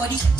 everybody.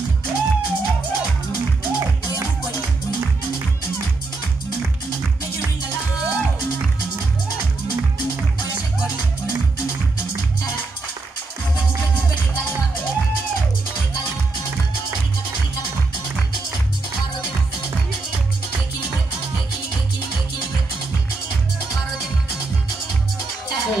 Hey,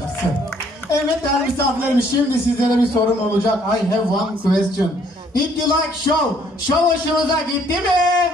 what's up? Evet değerli misafirlerim şimdi sizlere bir sorum olacak. I have one question. Did you like show? Show hoşunuza gitti mi?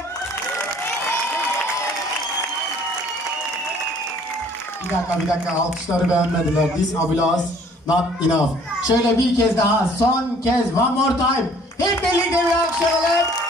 Bir dakika bir dakika alkışları beğenmediler. This applause not enough. Şöyle bir kez daha son kez one more time. Hep birlikte bir alkış alalım.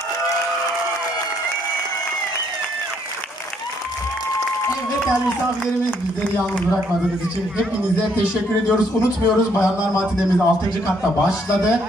Evet değerli misafirlerimiz bizleri yalnız bırakmadığınız için hepinize teşekkür ediyoruz. Unutmuyoruz bayanlar matinemiz 6. katta başladı.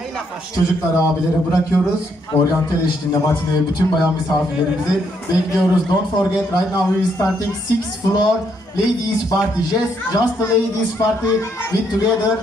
Çocukları abilere bırakıyoruz. Oryantal eşliğinde matineye bütün bayan misafirlerimizi bekliyoruz. Don't forget right now we starting 6th floor ladies party. Just, just the ladies party with together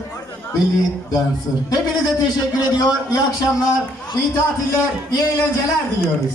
belly dancer. Hepinize teşekkür ediyor. İyi akşamlar, iyi tatiller, iyi eğlenceler diliyoruz.